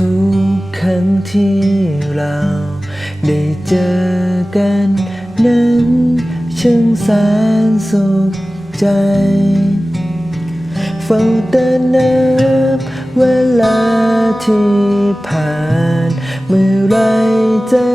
ทุกครั้งที่เราได้เจอกันนั้นช่างแสนสุขใจเฝ้าแต่นับเวลาที่ผ่าน เมื่อไรจะ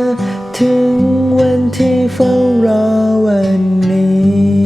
ถึงวันที่เฝ้ารอวันนี้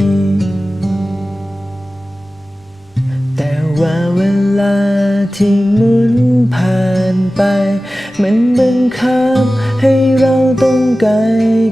แต่ว่าเวลาที่มุน ไป มันบังคับให้เราต้องไกล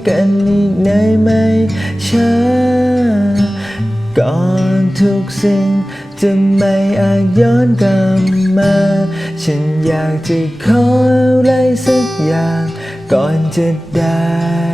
กันอีกในไม่ช้าก่อนทุกสิ่งจะไม่อาจย้อนกลับมา ฉันอยากจะขออะไรสักอย่างก่อนจะได้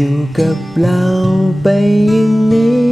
อยู่กับเราไปอย่างนี้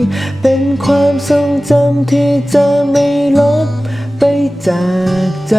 เป็นความทรงจำที่จะไม่ลบไปจากใจ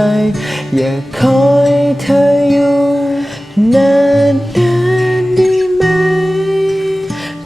อยากขอให้เธออยู่นานๆได้ไหม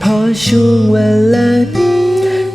พราะช่วงเวลานี้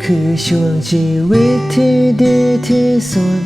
คือช่วงชีวิตที่ดีที่สุด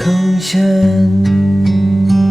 ของฉัน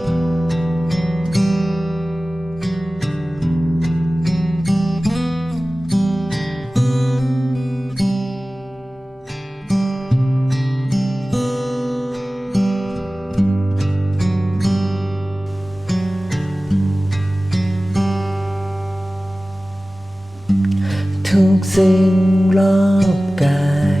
ทุกสิ่งรอบกาย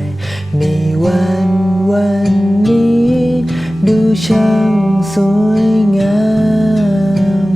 ในวันวันนี้ ดูช่างสวยงาม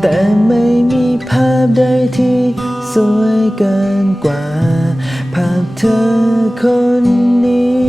แต่ไม่มีภาพใดที่สวยเกินกว่า ภาพเธอคนนี้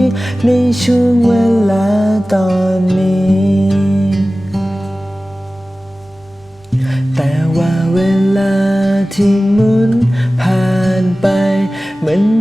ในช่วงเวลาตอนนี้ แต่ว่าเวลาที่หมุ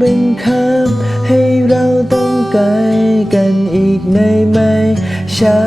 บังคับ ให้เราต้องไกลกันอีกในไม่ช้า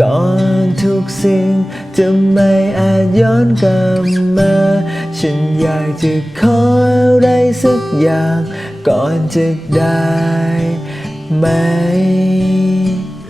ก่อนทุกสิ่งจะไม่อาจย้อนกลับมา ฉันอยากจะขออะไรสักอย่าง ก่อนจะได้ไหม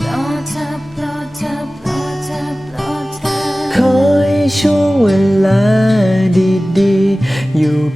โปรดเธอโปรดเธอโปรดเธอโปรดเธอขอให้ช่วงเวลาดีๆอยู่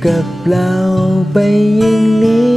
กับเราไปอย่างนี้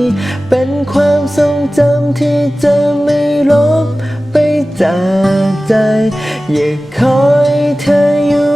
เป็นความทรงจำที่จะไม่ลบไปจากใจ อยากขอให้เธออยู่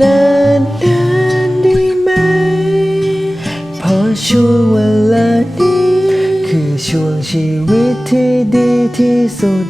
นานๆได้ไหมพราะช่วงเวลานี้ คือช่วงชีวิตที่ดีที่สุด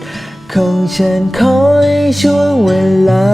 ของฉันขอให้ช่วงเวลา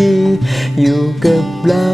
ดีๆ อยู่กับเรา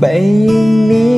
ไปอย่างนี้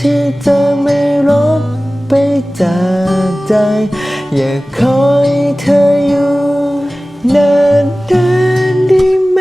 ที่จะไม่ลบไปจากใจ อยากขอให้เธออยู่นานๆได้ไหม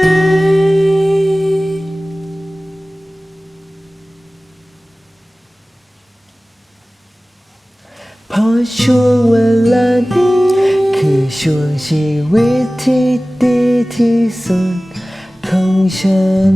เพราะช่วงเวลานี้ คือช่วงชีวิตที่ดีที่สุดของฉัน